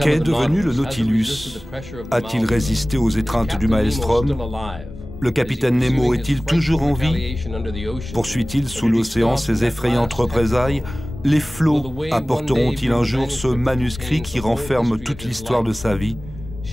Qu'est devenu le Nautilus? A-t-il résisté aux étreintes du maelstrom? Le capitaine Nemo est-il toujours en vie? Poursuit-il sous l'océan ses effrayantes représailles? Les flots apporteront-ils un jour ce manuscrit qui renferme toute l'histoire de sa vie?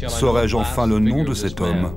Saurais-je enfin le nom de cet homme?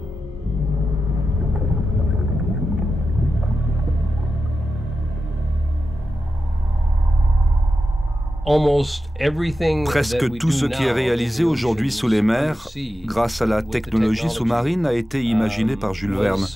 Presque tout ce qui est réalisé aujourd'hui sous les mers, grâce à la technologie sous-marine, a été imaginé par Jules Verne.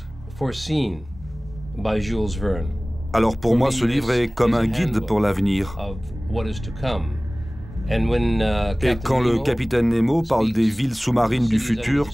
Alors pour moi, ce livre est comme un guide pour l'avenir. Uh, Et quand le capitaine Nemo parle des villes sous-marines du futur,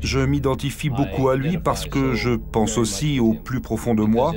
je m'identifie beaucoup à lui parce que je pense aussi au plus profond de moi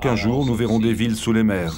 qu'un jour nous verrons des villes sous les mers.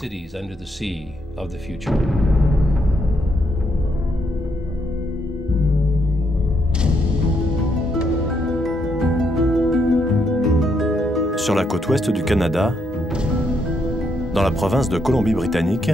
Sur la côte ouest du Canada, dans la province de Colombie-Britannique,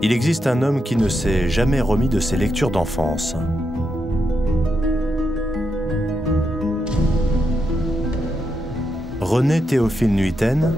il existe un homme qui ne s'est jamais remis de ses lectures d'enfance. René Théophile Nuiten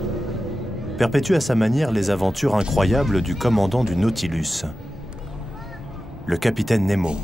perpétue à sa manière les aventures incroyables du commandant du Nautilus, le capitaine Nemo.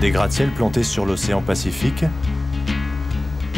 Des gratte-ciels plantés sur l'océan Pacifique,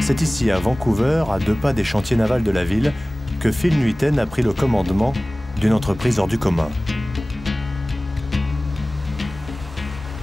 c'est ici à Vancouver, à deux pas des chantiers navals de la ville, que Phil Nuiten a pris le commandement d'une entreprise hors du commun.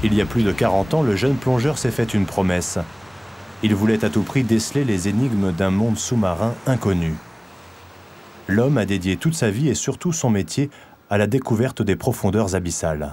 Il y a plus de 40 ans, le jeune plongeur s'est fait une promesse. Il voulait à tout prix déceler les énigmes d'un monde sous-marin inconnu. L'homme a dédié toute sa vie et surtout son métier à la découverte des profondeurs abyssales.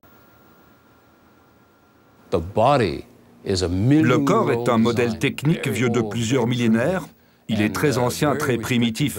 Le corps est un modèle technique vieux de plusieurs millénaires il est très ancien, très primitif.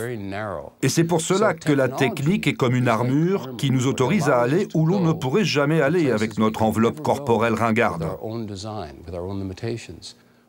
Et c'est pour cela que la technique est comme une armure qui nous autorise à aller où l'on ne pourrait jamais aller avec notre enveloppe corporelle ringarde.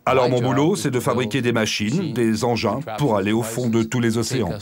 Alors mon boulot, c'est de fabriquer des machines, des engins pour aller au fond de tous les océans.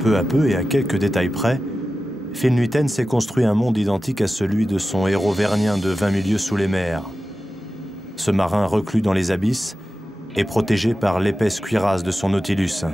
Peu à peu et à quelques détails près, Phil s'est construit un monde identique à celui de son héros vernien de 20 milieux sous les mers. Ce marin reclus dans les abysses est protégé par l'épaisse cuirasse de son Nautilus.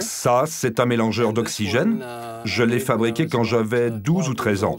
Ça, c'est un mélangeur d'oxygène. Uh, Je l'ai fabriqué quand j'avais 12 ou 13 ans.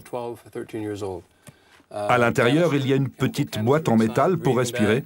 À l'intérieur, il y a une petite boîte en métal pour respirer.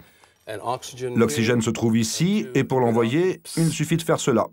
L'oxygène se trouve ici, et pour l'envoyer, il suffit de faire cela.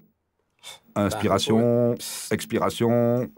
Inspiration, expiration.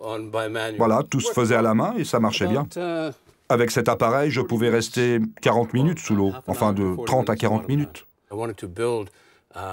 Voilà, tout se faisait à la main et ça marchait bien. Uh, Avec cet appareil, je pouvais rester 40 minutes sous l'eau, enfin de 30 à 40 minutes.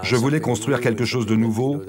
Je voulais construire quelque chose de nouveau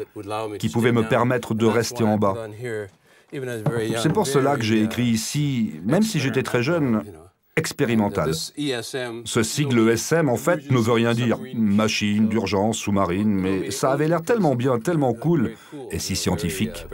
qui pouvait me permettre de rester en bas. C'est pour cela que j'ai écrit ici, même si j'étais très jeune, expérimental. Ce sigle ESM, en fait, ne veut rien dire. Machine, d'urgence, sous-marine, mais ça avait l'air tellement bien, tellement cool, et si scientifique.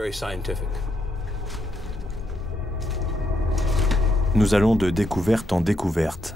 Nous allons de découverte en découverte.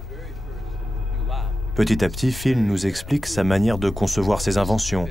Petit à petit, Phil nous explique sa manière de concevoir ses inventions.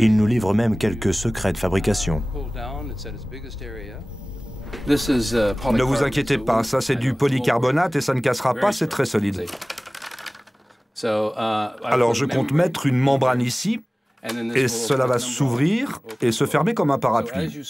Il nous livre même quelques secrets de fabrication. Ne vous inquiétez pas, ça c'est du polycarbonate et ça ne cassera pas, c'est très solide. Alors je compte mettre une membrane ici, et cela va s'ouvrir et se fermer comme un parapluie.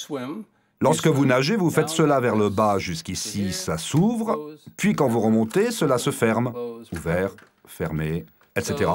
Lorsque vous nagez, vous faites cela vers le bas jusqu'ici, ça s'ouvre, puis quand vous remontez, cela se ferme. Ouvert, fermé, etc.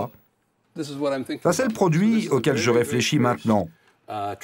Ça, c'est le produit auquel je réfléchis maintenant. Uh,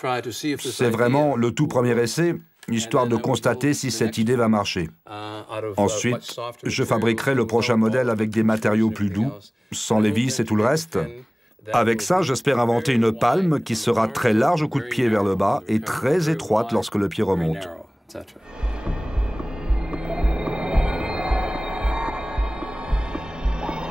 c'est vraiment le tout premier essai, histoire de constater si cette idée va marcher. Uh, Ensuite, je fabriquerai le prochain modèle avec des matériaux plus doux, sans les vis et tout le reste. Avec ça, j'espère inventer une palme qui sera très large au coup de pied vers le bas et très étroite lorsque le pied remonte.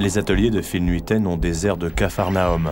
Les ateliers de Phil Nuiten ont des airs de Capharnaüm.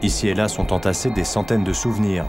Ici et là sont entassés des centaines de souvenirs,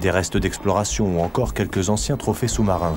des restes d'exploration ou encore quelques anciens trophées sous-marins.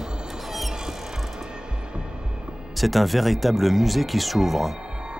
C'est un véritable musée qui s'ouvre,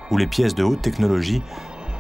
où les pièces de haute technologie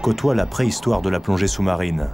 côtoient la préhistoire de la plongée sous-marine.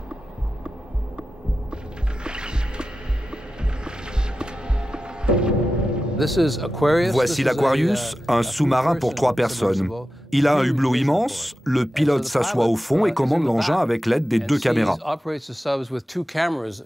Voici l'Aquarius, un sous-marin pour trois personnes. Il a un hublot immense, le pilote s'assoit au fond et commande l'engin avec l'aide des deux caméras.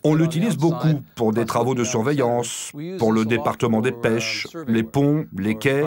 On l'utilise beaucoup pour des travaux de surveillance, pour le département des pêches, les ponts, les quais,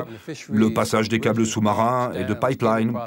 le passage des câbles sous-marins et de pipelines.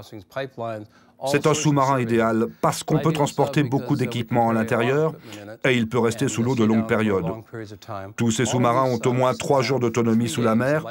C'est un sous-marin idéal parce qu'on peut transporter beaucoup d'équipements à l'intérieur et il peut rester sous l'eau de longues périodes. Tous ces sous-marins ont au moins trois jours d'autonomie sous la mer,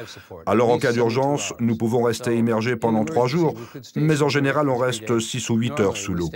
alors en cas d'urgence, nous pouvons rester immergés pendant trois jours, mais en général, on reste six ou huit heures sous l'eau.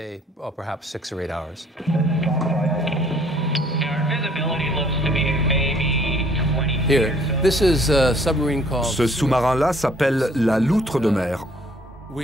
Ce sous-marin-là s'appelle la loutre de mer.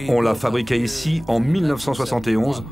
On l'a fabriqué ici en 1971.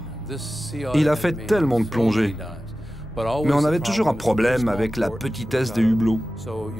Il a fait tellement de plongées. Mais on avait toujours un problème avec la petitesse des hublots.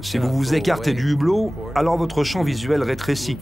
Si vous vous écartez du hublot, alors votre champ visuel rétrécit.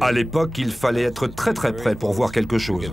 À l'époque, il fallait être très très près pour voir quelque chose.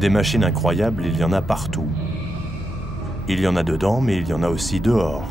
Des machines incroyables, il y en a partout. Il y en a dedans, mais il y en a aussi dehors.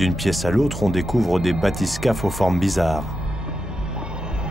D'une pièce à l'autre, on découvre des bathyscaphes aux formes bizarres.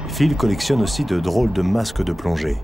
Phil collectionne aussi de drôles de masques de plongée.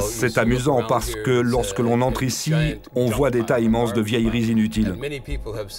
C'est amusant parce que lorsque l'on entre ici, on voit des tas immenses de vieilleries inutiles.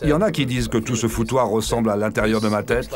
Il y en a qui disent que tout ce foutoir ressemble à l'intérieur de ma tête,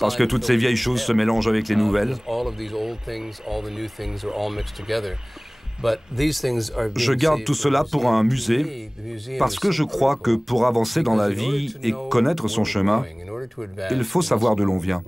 parce que toutes ces vieilles choses se mélangent avec les nouvelles. Je garde tout cela pour un musée parce que je crois que pour avancer dans la vie et connaître son chemin, il faut savoir d'où l'on vient.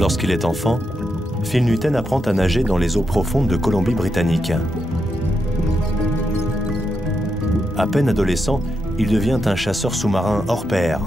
Lorsqu'il est enfant, Phil Newton apprend à nager dans les eaux profondes de Colombie-Britannique. À peine adolescent, il devient un chasseur sous-marin hors pair.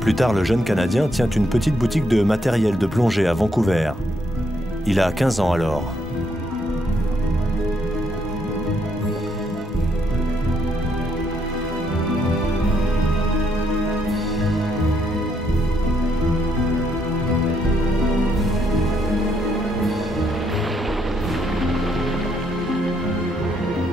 Plus tard, le jeune Canadien tient une petite boutique de matériel de plongée à Vancouver. Il a 15 ans alors.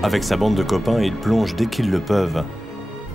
Avec sa bande de copains, ils plongent dès qu'ils le peuvent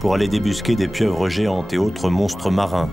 pour aller débusquer des pieuvres géantes et autres monstres marins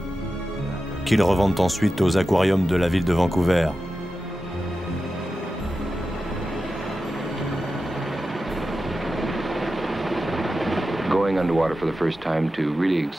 qu'ils revendent ensuite aux aquariums de la ville de Vancouver.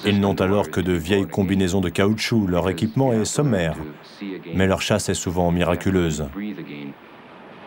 Ils n'ont alors que de vieilles combinaisons de caoutchouc, leur équipement est sommaire, mais leur chasse est souvent miraculeuse.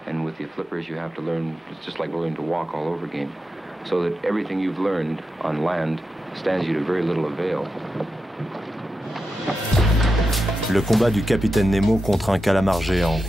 And with the flippers, you have to learn, it's just like learning to walk all over again. So that everything you've learned on land stands you to very little avail. Le combat du capitaine Nemo contre un calamar géant.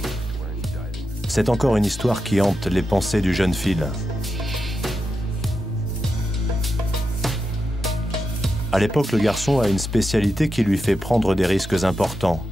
C'est encore une histoire qui hante les pensées du jeune Phil. À l'époque, le garçon a une spécialité qui lui fait prendre des risques importants.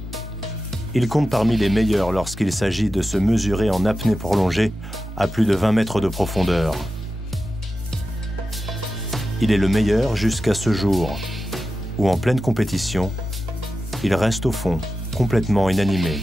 Il compte parmi les meilleurs lorsqu'il s'agit de se mesurer en apnée prolongée à plus de 20 mètres de profondeur. Il est le meilleur jusqu'à ce jour, où en pleine compétition, il reste au fond, complètement inanimé.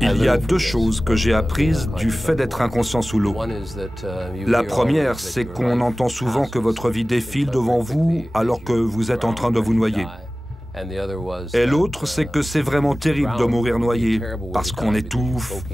Il y a deux choses que j'ai apprises du fait d'être inconscient sous l'eau. La première, c'est qu'on entend souvent que votre vie défile devant vous alors que vous êtes en train de vous noyer. Et l'autre, c'est que c'est vraiment terrible de mourir noyé parce qu'on étouffe,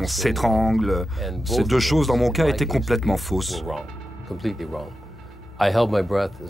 on s'étrangle. Ces deux choses, dans mon cas, étaient complètement fausses.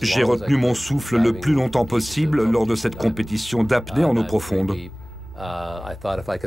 J'ai retenu mon souffle le plus longtemps possible lors de cette compétition d'apnée en eau profonde.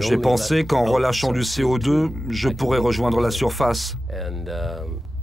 J'ai pensé qu'en relâchant du CO2, je pourrais rejoindre la surface.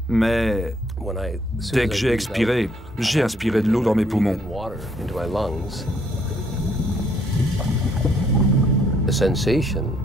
Mais dès que j'ai expiré, j'ai inspiré de l'eau dans mes poumons.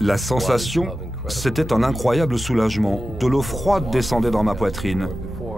La sensation, c'était un incroyable soulagement. De l'eau froide descendait dans ma poitrine.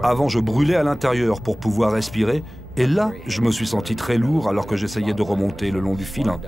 Avant, je brûlais à l'intérieur pour pouvoir respirer, et là, je me suis senti très lourd alors que j'essayais de remonter le long du filin.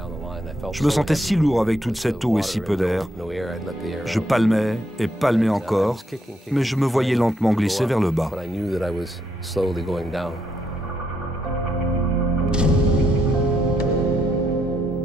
Je me sentais si lourd avec toute cette eau et si peu d'air. Je palmais et palmais encore, mais je me voyais lentement glisser vers le bas.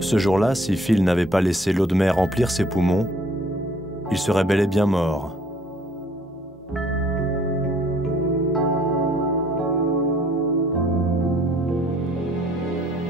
Ce jour-là, si Phil n'avait pas laissé l'eau de mer remplir ses poumons, il serait bel et bien mort.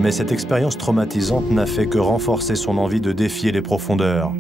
Mais cette expérience traumatisante n'a fait que renforcer son envie de défier les profondeurs.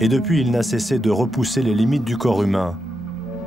Et depuis, il n'a cessé de repousser les limites du corps humain.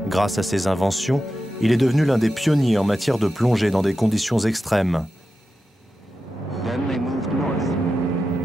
Grâce à ses inventions, il est devenu l'un des pionniers en matière de plongée dans des conditions extrêmes.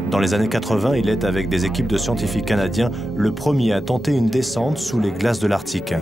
Dans les années 80, il est, avec des équipes de scientifiques canadiens, le premier à tenter une descente sous les glaces de l'Arctique.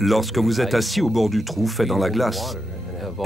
Lorsque vous êtes assis au bord du trou fait dans la glace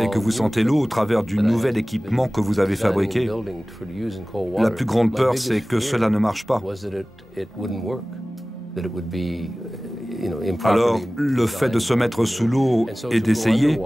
et que vous sentez l'eau au travers du nouvel équipement que vous avez fabriqué, la plus grande peur, c'est que cela ne marche pas. Alors, le fait de se mettre sous l'eau et d'essayer,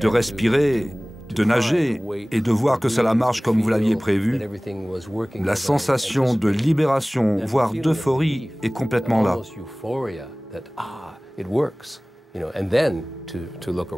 de respirer, de nager et de voir que cela marche comme vous l'aviez prévu, la sensation de libération, voire d'euphorie, est complètement là.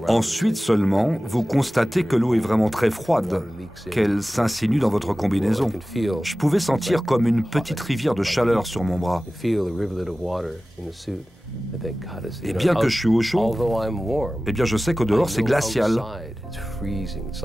Ensuite seulement, vous constatez que l'eau est vraiment très froide, qu'elle s'insinue dans votre combinaison. Je pouvais sentir comme une petite rivière de chaleur sur mon bras. Et bien que je suis au chaud, eh bien je sais qu'au dehors c'est glacial.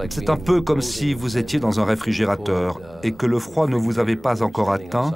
C'est un peu comme si vous étiez dans un réfrigérateur et que le froid ne vous avait pas encore atteint,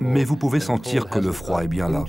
mais vous pouvez sentir que le froid est bien là.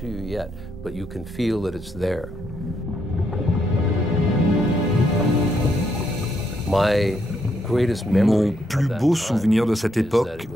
Mon plus beau souvenir de cette époque,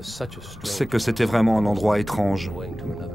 c'est que c'était vraiment un endroit étrange,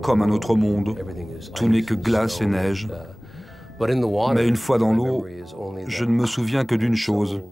comme un autre monde. Tout n'est que glace et neige. Mais une fois dans l'eau, je ne me souviens que d'une chose.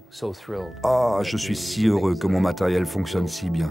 Ah, je suis si heureux que mon matériel fonctionne si bien.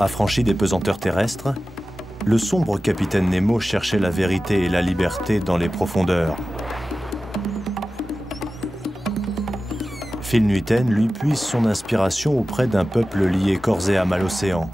Affranchi des pesanteurs terrestres, le sombre capitaine Nemo cherchait la vérité et la liberté dans les profondeurs. Phil Nuiten, lui, puise son inspiration auprès d'un peuple lié corps et âme à l'océan.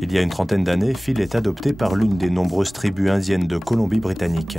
Il y a une trentaine d'années, Phil est adopté par l'une des nombreuses tribus indiennes de Colombie-Britannique.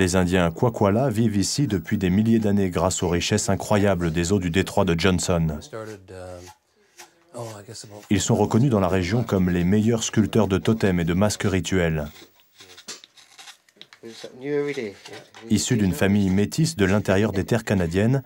Les Indiens Kwakwala vivent ici depuis des milliers d'années grâce aux richesses incroyables des eaux du détroit de Johnson. Ils sont reconnus dans la région comme les meilleurs sculpteurs de totems et de masques rituels. Issu d'une famille métisse de l'intérieur des terres canadiennes,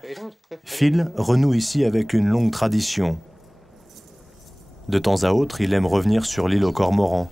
Phil renoue ici avec une longue tradition. De temps à autre, il aime revenir sur l'île aux Cormorans,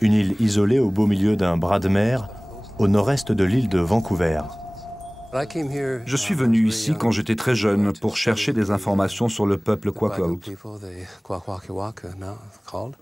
une île isolée au beau milieu d'un bras de mer, au nord-est de l'île de Vancouver. Je suis venu ici quand j'étais très jeune pour chercher des informations sur le peuple Kwakwaka'wakw.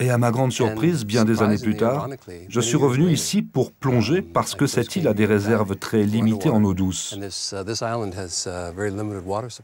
Et à ma grande surprise, bien des années plus tard, je suis revenu ici pour plonger parce que cette île a des réserves très limitées en eau douce.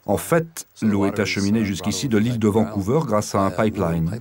En fait, l'eau est acheminée jusqu'ici de l'île de Vancouver grâce à un pipeline.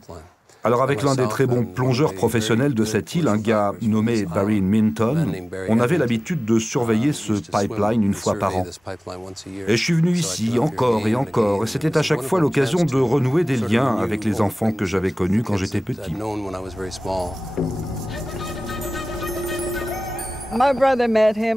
Alors avec l'un des très bons plongeurs professionnels de cette île, un gars nommé Barry Minton, on avait l'habitude de surveiller ce pipeline une fois par an. Et je suis venu ici encore et encore, et c'était à chaque fois l'occasion de renouer des liens avec les enfants que j'avais connus quand j'étais petit.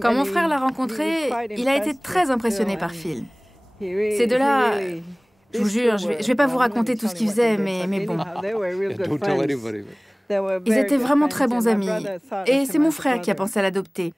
Quand mon frère l'a rencontré, il a été très impressionné par Phil. C'est de là je vous jure, je ne vais, pas vous raconter tout ce qu'ils faisaient, mais, mais bon. Ils étaient vraiment très bons amis. Et c'est mon frère qui a pensé à l'adopter.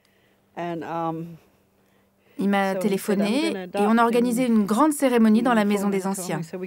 Il m'a téléphoné et on a organisé une grande cérémonie dans la maison des anciens. Je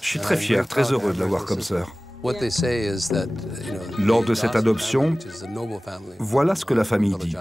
suis très fier, très heureux de l'avoir comme sœur. Lors de cette adoption, voilà ce que la famille dit.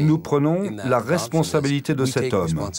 Nous prenons la responsabilité de cet homme.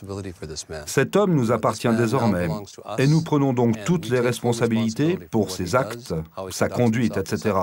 Cet homme nous appartient désormais et nous prenons donc toutes les responsabilités pour ses actes, sa conduite, etc.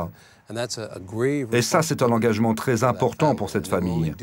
Et ça, c'est un engagement très important pour cette famille.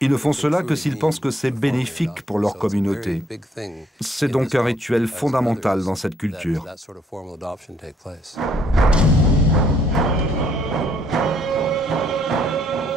Ils ne font cela que s'ils pensent que c'est bénéfique pour leur communauté. C'est donc un rituel fondamental dans cette culture.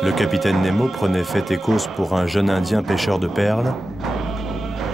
Le capitaine Nemo prenait fait et cause pour un jeune Indien pêcheur de perles.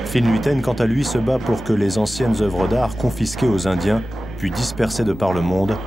Phil Nuiten, quant à lui, se bat pour que les anciennes œuvres d'art confisquées aux Indiens, puis dispersées de par le monde,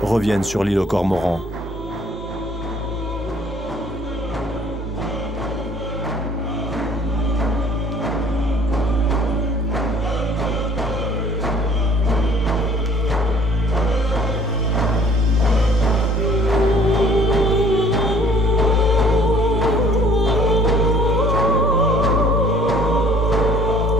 reviennent sur l'île aux Cormorans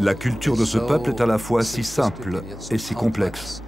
La culture de ce peuple est à la fois si simple et si complexe.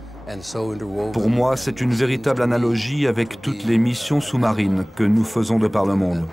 Pour moi, c'est une véritable analogie avec toutes les missions sous-marines que nous faisons de par le monde.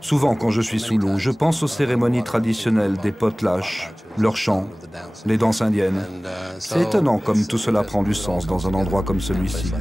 Souvent, quand je suis sous l'eau, je pense aux cérémonies traditionnelles des potlatches, leurs chants, les danses indiennes. C'est étonnant comme tout cela prend du sens dans un endroit comme celui-ci.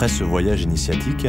Après ce voyage initiatique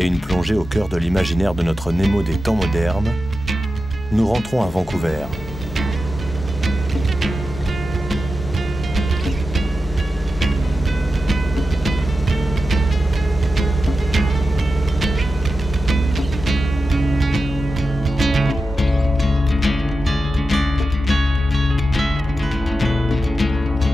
et une plongée au cœur de l'imaginaire de notre Nemo des temps modernes, nous rentrons à Vancouver,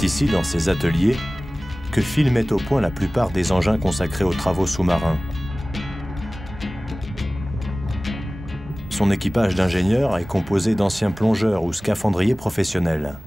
C'est ici, dans ses ateliers, que Phil met au point la plupart des engins consacrés aux travaux sous-marins. Son équipage d'ingénieurs est composé d'anciens plongeurs ou scaphandriers professionnels.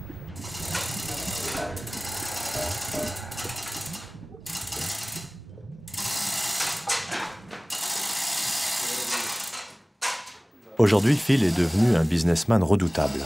Aujourd'hui, Phil est devenu un businessman redoutable.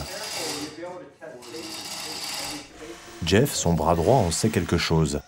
Jeff, son bras droit, en sait quelque chose.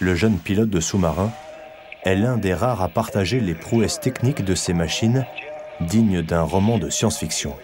Le jeune pilote de sous-marin est l'un des rares à partager les prouesses techniques de ces machines, dignes d'un roman de science-fiction.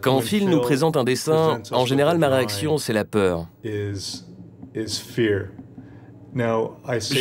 Quand Phil nous présente un dessin, en général ma réaction c'est la peur. Je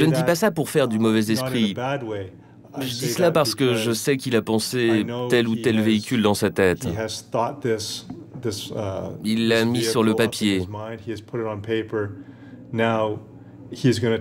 ne dis pas ça pour faire du mauvais esprit. Je dis cela parce que je sais qu'il a pensé tel ou tel véhicule dans sa tête. Il l'a mis sur le papier.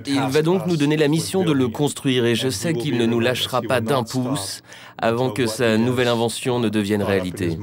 Il va donc nous donner la mission de le construire et je sais qu'il ne nous lâchera pas d'un pouce avant que sa nouvelle invention ne devienne réalité.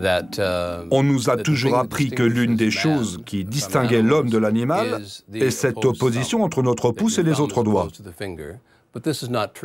Uh, On nous a toujours appris que l'une des choses qui distinguait l'homme de l'animal est cette opposition entre notre pouce et les autres doigts.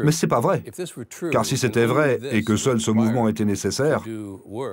Mais ce n'est pas vrai. Car si c'était vrai et que seul ce mouvement était nécessaire,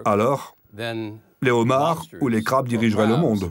alors les homards ou les crabes dirigeraient le monde.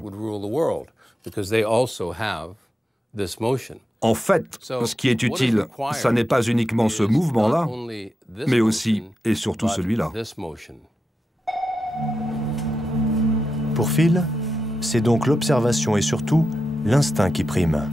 En fait, ce qui est utile, ça n'est pas uniquement ce mouvement-là, mais aussi et surtout celui-là. Pour Phil, c'est donc l'observation et surtout l'instinct qui prime.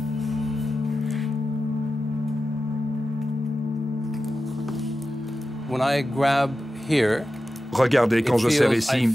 Regardez, quand je serre ici,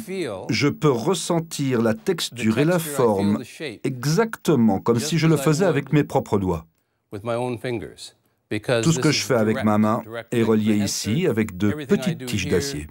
je peux ressentir la texture et la forme exactement comme si je le faisais avec mes propres doigts. Tout ce que je fais avec ma main est relié ici avec de petites tiges d'acier.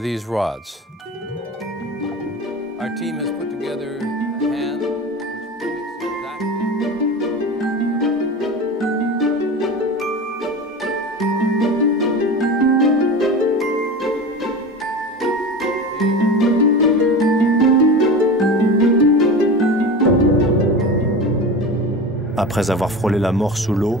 Après avoir frôlé la mort sous l'eau,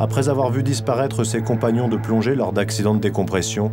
après avoir vu disparaître ses compagnons de plongée lors d'accidents de décompression,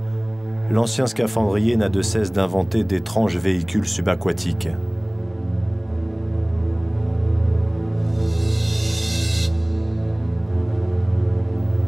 l'ancien scaphandrier n'a de cesse d'inventer d'étranges véhicules subaquatiques.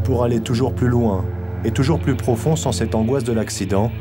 Pour aller toujours plus loin et toujours plus profond sans cette angoisse de l'accident,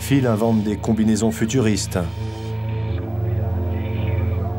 Phil invente des combinaisons futuristes,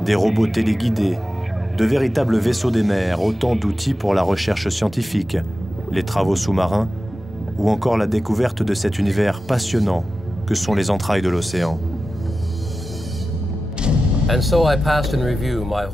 des robots téléguidés, de véritables vaisseaux des mers, autant d'outils pour la recherche scientifique, les travaux sous-marins ou encore la découverte de cet univers passionnant que sont les entrailles de l'océan.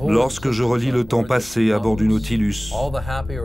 Lorsque je relis le temps passé à bord du Nautilus,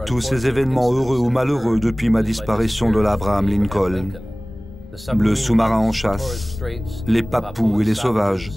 tous ces événements heureux ou malheureux depuis ma disparition de l'Abraham Lincoln, le sous-marin en chasse, les papous et les sauvages,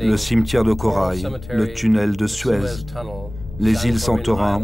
le cimetière de corail, le tunnel de Suez, les îles Santorin,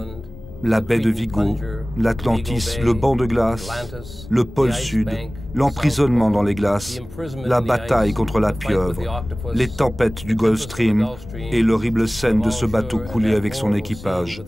la baie de Vigo, l'Atlantis, le banc de glace, le pôle Sud, l'emprisonnement dans les glaces, la bataille contre la pieuvre, les tempêtes du Gulf Stream et l'horrible scène de ce bateau coulé avec son équipage.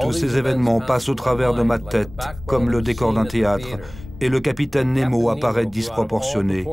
Tous ces événements passent au travers de ma tête comme le décor d'un théâtre et le capitaine Nemo apparaît disproportionné.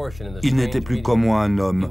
Il n'était plus comme moi un homme,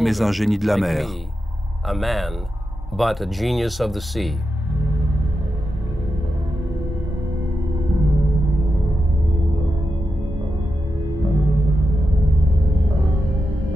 mais un génie de la mer.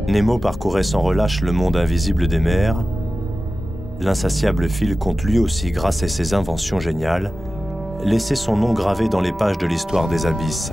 Nemo parcourait sans relâche le monde invisible des mers. L'insatiable Phil compte lui aussi, grâce à ses inventions géniales, laisser son nom gravé dans les pages de l'histoire des abysses.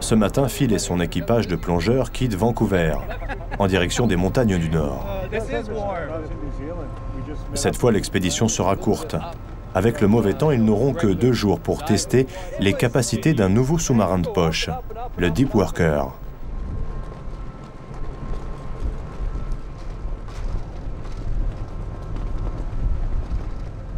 Ce matin, Phil et son équipage de plongeurs quittent Vancouver, en direction des montagnes du Nord. Cette fois, l'expédition sera courte. Avec le mauvais temps, ils n'auront que deux jours pour tester les capacités d'un nouveau sous-marin de poche, le Deep Worker.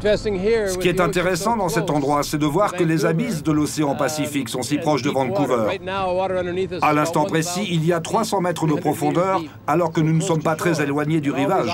Ce qui est intéressant dans cet endroit, c'est de voir que les abysses de l'océan Pacifique sont si proches de Vancouver. À l'instant précis, il y a 300 mètres de profondeur, alors que nous ne sommes pas très éloignés du rivage.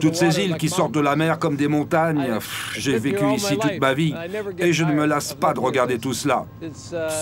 Toutes ces îles qui sortent de la mer comme des montagnes, j'ai vécu ici toute ma vie, et je ne me lasse pas de regarder tout cela.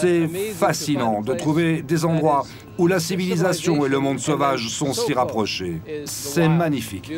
C'est fascinant de trouver des endroits où la civilisation et le monde sauvage sont si rapprochés. C'est magnifique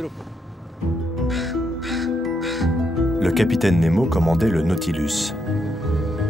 le capitaine Nemo commandait le Nautilus.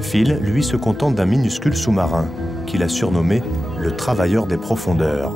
Phil, lui, se contente d'un minuscule sous-marin, qu'il a surnommé le Travailleur des profondeurs.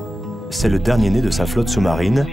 C'est le dernier né de sa flotte sous-marine,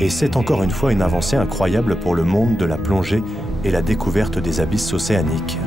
et c'est encore une fois une avancée incroyable pour le monde de la plongée et la découverte des abysses océaniques.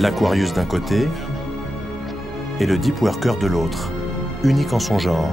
L'Aquarius d'un côté et le Deep Worker de l'autre, unique en son genre.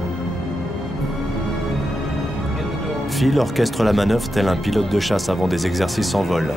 Phil orchestre la manœuvre tel un pilote de chasse avant des exercices en vol.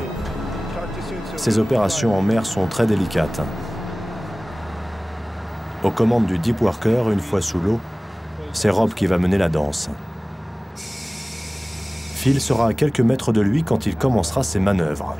Ces opérations en mer sont très délicates. Aux commandes du Deep Worker, une fois sous l'eau, c'est Rob qui va mener la danse. Phil sera à quelques mètres de lui quand il commencera ses manœuvres.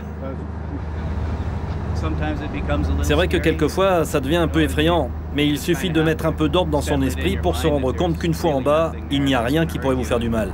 C'est vrai que quelquefois, ça devient un peu effrayant, mais il suffit de mettre un peu d'ordre dans son esprit pour se rendre compte qu'une fois en bas, il n'y a rien qui pourrait vous faire du mal.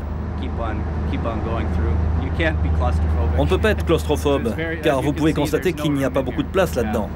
On ne peut pas être claustrophobe, car vous pouvez constater qu'il n'y a pas beaucoup de place là-dedans.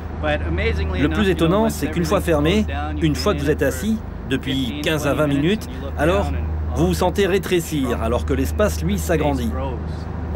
Le plus étonnant, c'est qu'une fois fermé, une fois que vous êtes assis, depuis 15 à 20 minutes, alors vous vous sentez rétrécir, alors que l'espace, lui, s'agrandit.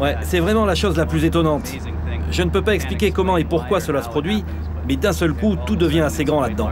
Ouais, c'est vraiment la chose la plus étonnante. Je ne peux pas expliquer comment et pourquoi cela se produit, mais d'un seul coup, tout devient assez grand là-dedans.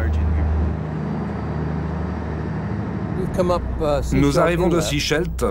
Nous arrivons de Seashelt.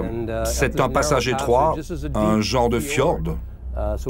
C'est un passage étroit, un genre de fjord.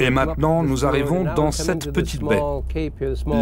Et maintenant, nous arrivons dans cette petite baie.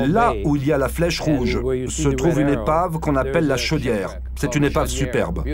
Là où il y a la flèche rouge se trouve une épave qu'on appelle la chaudière. C'est une épave superbe.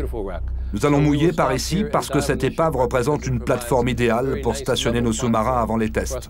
Nous allons mouiller par ici parce que cette épave représente une plateforme idéale pour stationner nos sous-marins avant les tests.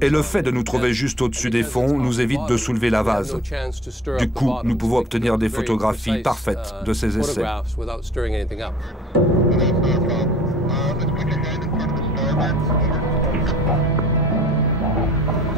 Et le fait de nous trouver juste au-dessus des fonds nous évite de soulever la vase. Du coup, nous pouvons obtenir des photographies parfaites de ces essais.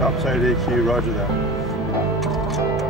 Topside AQ, roger that.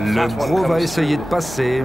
Le gros va essayer de passer.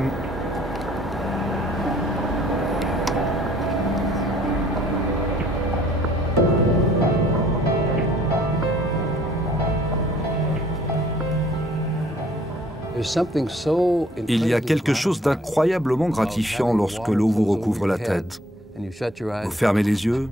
Il y a quelque chose d'incroyablement gratifiant lorsque l'eau vous recouvre la tête. Vous fermez les yeux,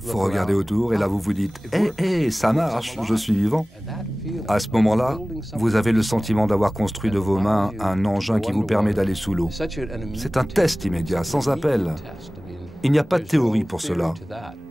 faut regarder autour et là vous vous dites Hé, hé, ça marche, je suis vivant. À ce moment-là, vous avez le sentiment d'avoir construit de vos mains un engin qui vous permet d'aller sous l'eau. C'est un test immédiat, sans appel. Il n'y a pas de théorie pour cela.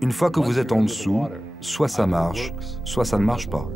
Une fois que vous êtes en dessous, soit ça marche, soit ça ne marche pas.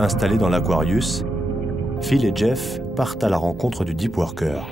Installés dans l'Aquarius, Phil et Jeff partent à la rencontre du Deep Worker.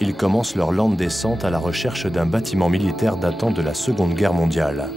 Ils commencent leur lente descente à la recherche d'un bâtiment militaire datant de la Seconde Guerre mondiale.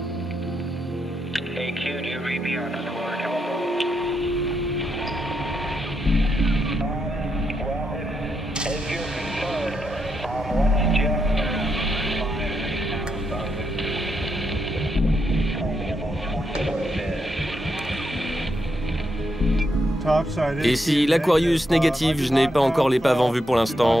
Et si l'Aquarius négatif, je n'ai pas encore l'épave en vue pour l'instant.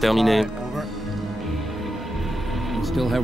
Terminé.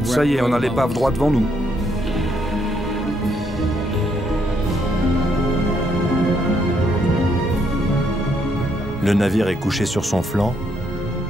Ça y est, on a l'épave droit devant nous. Le navire est couché sur son flanc.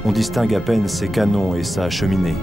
On distingue à peine ses canons et sa cheminée.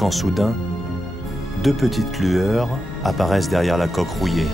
Quand soudain, deux petites lueurs apparaissent derrière la coque rouillée.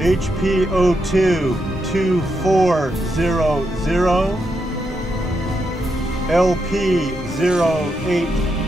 HPO2 2400 LP 08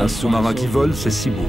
Un sous-marin qui vole, c'est si beau.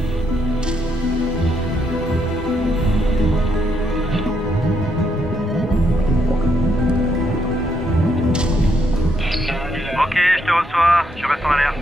Ok, je te reçois, je reste en alerte.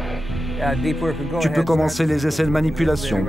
Tu peux commencer les essais de manipulation.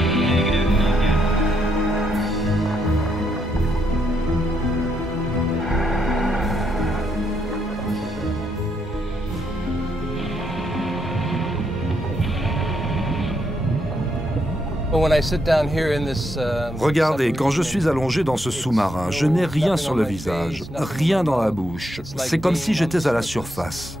Regardez, quand je suis allongé dans ce sous-marin, je n'ai rien sur le visage, rien dans la bouche. C'est comme si j'étais à la surface.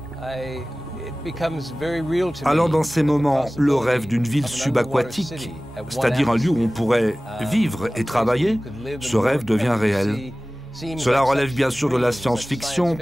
Alors dans ces moments, le rêve d'une ville subaquatique, c'est-à-dire un lieu où on pourrait vivre et travailler, ce rêve devient réel. Cela relève bien sûr de la science-fiction,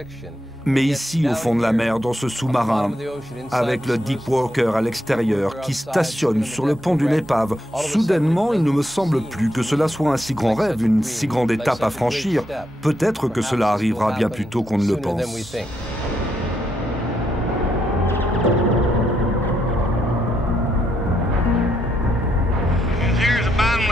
mais ici, au fond de la mer, dans ce sous-marin, avec le Deep Walker à l'extérieur qui stationne sur le pont d'une épave, soudainement, il ne me semble plus que cela soit un si grand rêve, une si grande étape à franchir. Peut-être que cela arrivera bien plus tôt qu'on ne le pense.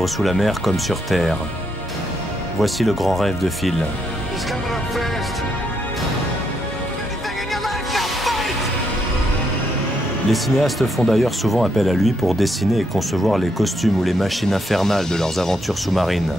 Vivre sous la mer comme sur Terre. Voici le grand rêve de Phil. Les cinéastes font d'ailleurs souvent appel à lui pour dessiner et concevoir les costumes ou les machines infernales de leurs aventures sous-marines.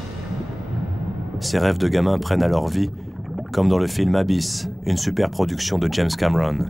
Ces rêves de gamins prennent alors vie, comme dans le film Abyss, une super production de James Cameron.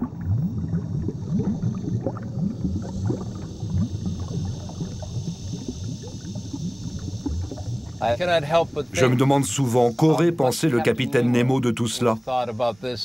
Je me demande souvent qu'aurait pensé le capitaine Nemo de tout cela.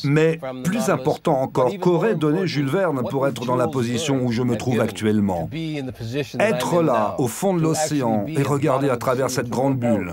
Mais plus important encore, qu'aurait donné Jules Verne pour être dans la position où je me trouve actuellement Être là, au fond de l'océan, et regarder à travers cette grande bulle.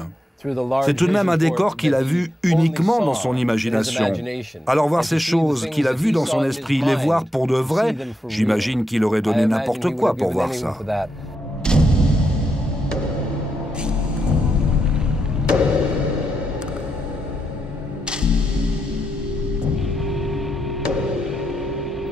C'est tout de même un décor qu'il a vu uniquement dans son imagination. Alors voir ces choses qu'il a vues dans son esprit, les voir pour de vrai, j'imagine qu'il aurait donné n'importe quoi pour voir ça.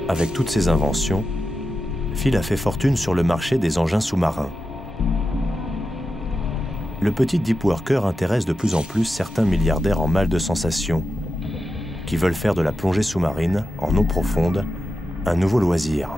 Avec toutes ses inventions, Phil a fait fortune sur le marché des engins sous-marins. Le petit Deep Worker intéresse de plus en plus certains milliardaires en mal de sensations, qui veulent faire de la plongée sous-marine, en eau profonde, un nouveau loisir.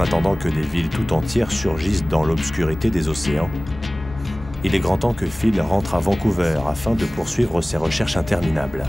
En attendant que des villes tout entières surgissent dans l'obscurité des océans, il est grand temps que Phil rentre à Vancouver afin de poursuivre ses recherches interminables.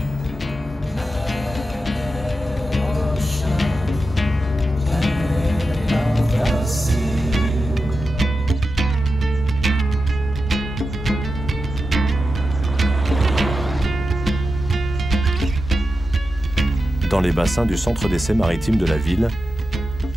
Dans les bassins du centre d'essai maritime de la ville,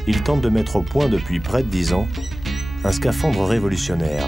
il tente de mettre au point depuis près de dix ans un scaphandre révolutionnaire.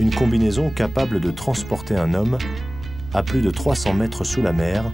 Une combinaison capable de transporter un homme à plus de 300 mètres sous la mer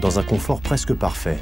dans un confort presque parfait.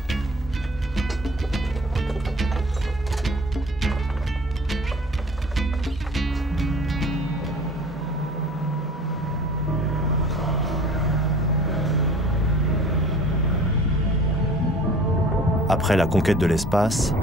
Après la conquête de l'espace,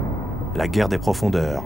la guerre des profondeurs.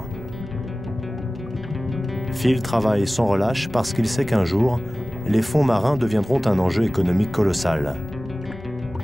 Phil travaille sans relâche parce qu'il sait qu'un jour, les fonds marins deviendront un enjeu économique colossal.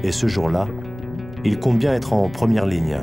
Et ce jour-là, il compte bien être en première ligne.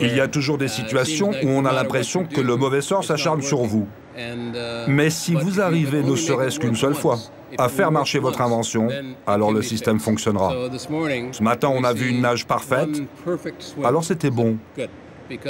Il y a toujours des uh, situations où on a l'impression que le mauvais sort s'acharne sur vous. Uh, Mais si vous arrivez ne serait-ce qu'une seule fois à faire marcher votre invention, alors le système fonctionnera. Ce matin, on a vu une nage parfaite, alors c'était bon.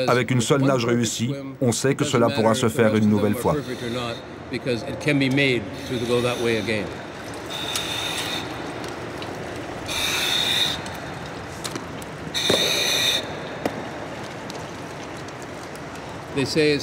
Avec une seule nage réussie, on sait que cela pourra se faire une nouvelle fois.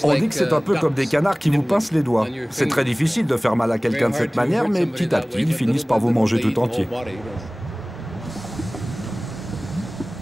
On dit que c'est un peu comme des canards qui vous pincent les doigts. C'est très difficile de faire mal à quelqu'un de cette manière, mais petit à petit, ils finissent par vous manger tout entier.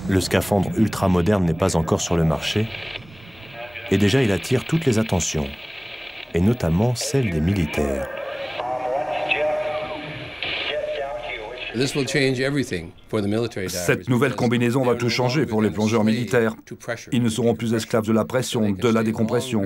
Le scaphandre ultra moderne n'est pas encore sur le marché, et déjà il attire toutes les attentions, et notamment celles des militaires. Cette nouvelle combinaison va tout changer pour les plongeurs militaires. Ils ne seront plus esclaves de la pression, de la décompression.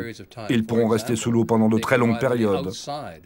Ils pourront rester sous l'eau pendant de très longues périodes.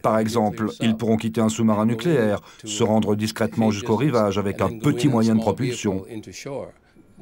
Par exemple, ils pourront quitter un sous-marin nucléaire, se rendre discrètement jusqu'au rivage avec un petit moyen de propulsion.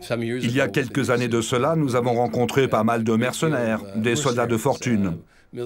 Il y a quelques années de cela, nous avons rencontré pas mal de mercenaires, des soldats de fortune.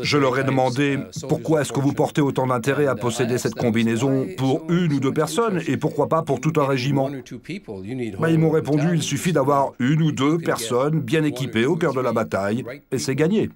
Je leur ai demandé pourquoi est-ce que vous portez autant d'intérêt à posséder cette combinaison pour une ou deux personnes et pourquoi pas pour tout un régiment bah, Ils m'ont répondu il suffit d'avoir une ou deux personnes bien équipées au cœur de la bataille et c'est gagné.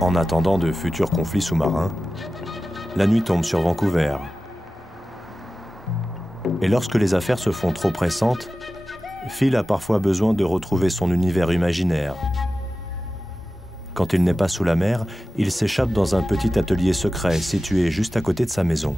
En attendant de futurs conflits sous-marins, la nuit tombe sur Vancouver. Et lorsque les affaires se font trop pressantes, Phil a parfois besoin de retrouver son univers imaginaire. Quand il n'est pas sous la mer, il s'échappe dans un petit atelier secret situé juste à côté de sa maison.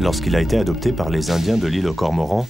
Lorsqu'il a été adopté par les Indiens de l'île aux Cormorans,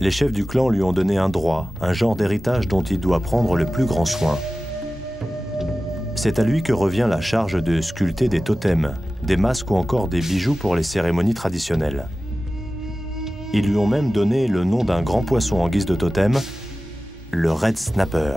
les chefs du clan lui ont donné un droit, un genre d'héritage dont il doit prendre le plus grand soin. C'est à lui que revient la charge de sculpter des totems, des masques ou encore des bijoux pour les cérémonies traditionnelles. Ils lui ont même donné le nom d'un grand poisson en guise de totem, le Red Snapper.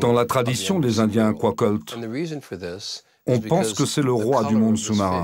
Dans la tradition des Indiens Quakult, on pense que c'est le roi du monde sous-marin.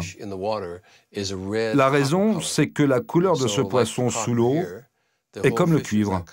La raison, c'est que la couleur de ce poisson sous l'eau est comme le cuivre.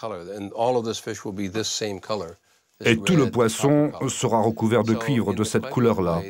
Et tout le poisson sera recouvert de cuivre de cette couleur-là.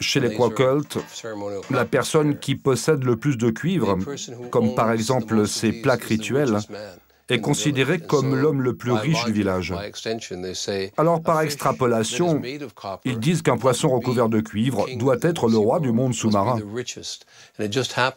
Chez les Quakult, la personne qui possède le plus de cuivre, comme par exemple ces plaques rituelles, est considéré comme l'homme le plus riche du village. Alors par extrapolation, ils disent qu'un poisson recouvert de cuivre doit être le roi du monde sous-marin.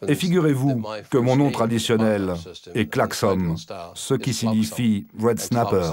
Et figurez-vous que mon nom traditionnel est Klaxom, ce qui signifie Red Snapper.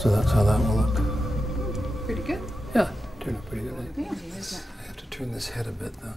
So that's how that will look. Pretty good. Yeah, turned out pretty good. I, I have to turn this head a bit though.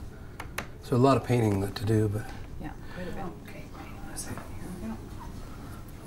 So a lot of painting to do, but. Yeah, quite a bit. Okay, Let's see.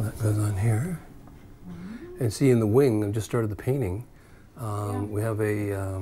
that goes on here. Mm-hmm. And see in the wing, I've just started the painting. Um, We have a. Uh,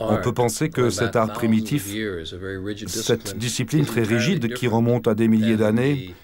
On peut penser que cet art primitif, cette discipline très rigide qui remonte à des milliers d'années,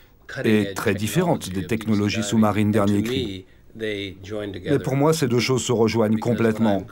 est très différente des technologies sous-marines dernier cri. Mais pour moi, ces deux choses se rejoignent complètement.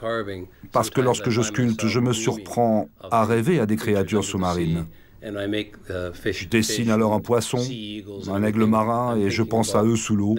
Parce que lorsque je sculpte, je me surprends à rêver à des créatures sous-marines. Je dessine alors un poisson, un aigle marin, et je pense à eux sous l'eau.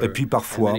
Et puis parfois,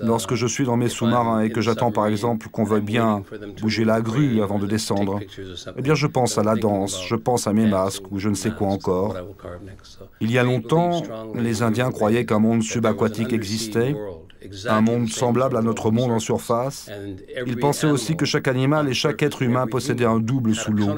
lorsque je suis dans mes sous-marins et que j'attends par exemple qu'on veuille bien bouger la grue avant de descendre, eh bien je pense à la danse, je pense à mes masques ou je ne sais quoi encore. Il y a longtemps, les Indiens croyaient qu'un monde subaquatique existait, un monde semblable à notre monde en surface. Ils pensaient aussi que chaque animal et chaque être humain possédait un double sous l'eau.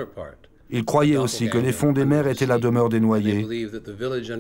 Ils croyaient aussi que les fonds des mers étaient la demeure des noyés.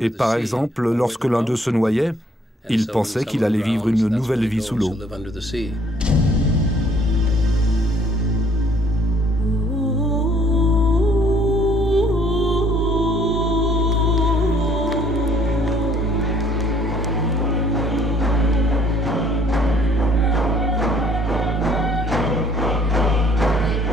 Et par exemple, lorsque l'un d'eux se noyait, il pensait qu'il allait vivre une nouvelle vie sous l'eau.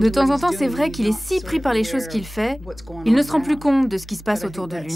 De temps en temps, c'est vrai qu'il est si pris par les choses qu'il fait, il ne se rend plus compte de ce qui se passe autour de lui.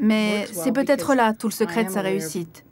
Mais c'est peut-être là tout le secret de sa réussite.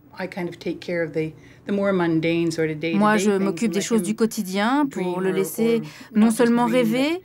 Moi, je m'occupe des choses du quotidien pour le laisser non seulement rêver,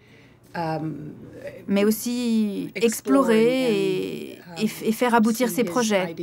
um, mais aussi explorer et, et, faire aboutir ses projets.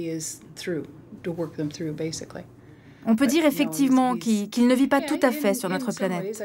On peut dire effectivement qu'il ne vit pas tout à fait sur notre planète.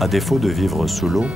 À défaut de vivre sous l'eau,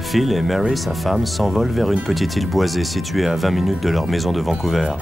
Phil et Mary, sa femme, s'envolent vers une petite île boisée située à 20 minutes de leur maison de Vancouver.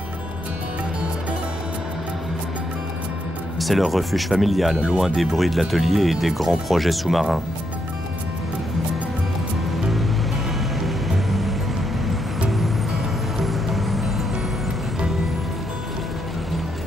C'est leur refuge familial, loin des bruits de l'atelier et des grands projets sous-marins.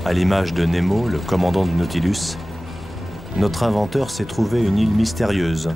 À l'image de Nemo, le commandant du Nautilus, notre inventeur s'est trouvé une île mystérieuse,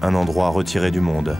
un endroit retiré du monde.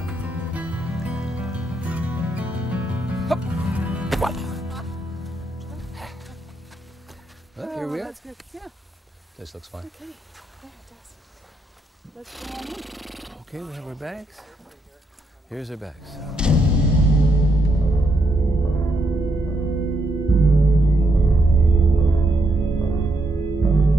Here's our bags.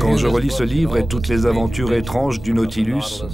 Quand je relis ce livre et toutes les aventures étranges du Nautilus,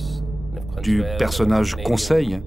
du personnage Conseil,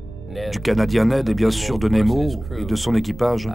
du Canadien Ned et bien sûr de Nemo et de son équipage,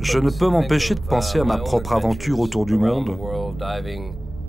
je ne peux m'empêcher de penser à ma propre aventure autour du monde,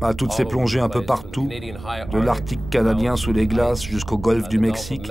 à toutes ces plongées un peu partout, de l'Arctique canadien sous les glaces jusqu'au golfe du Mexique,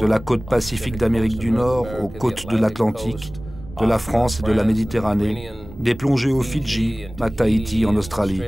de la côte pacifique d'Amérique du Nord aux côtes de l'Atlantique, de la France et de la Méditerranée, des plongées aux Fidji, à Tahiti, en Australie.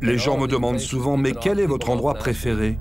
Les gens me demandent souvent, mais quel est votre endroit préféré?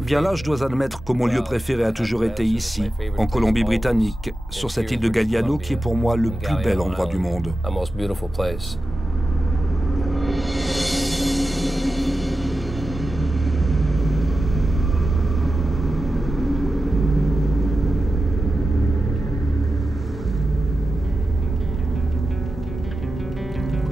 Bien là, je dois admettre que mon lieu préféré a toujours été ici, en Colombie-Britannique, sur cette île de Galliano qui est pour moi le plus bel endroit du monde.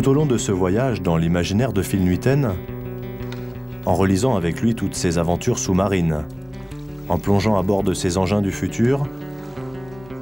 Tout au long de ce voyage dans l'imaginaire de Phil Nuiten, en relisant avec lui toutes ses aventures sous-marines, en plongeant à bord de ces engins du futur,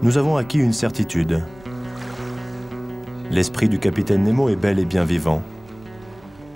nous avons acquis une certitude. L'esprit du capitaine Nemo est bel et bien vivant.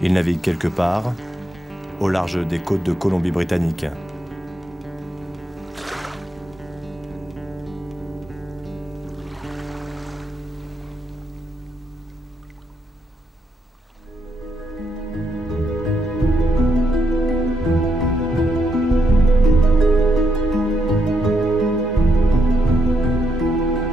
Il navigue quelque part, au large des côtes de Colombie-Britannique.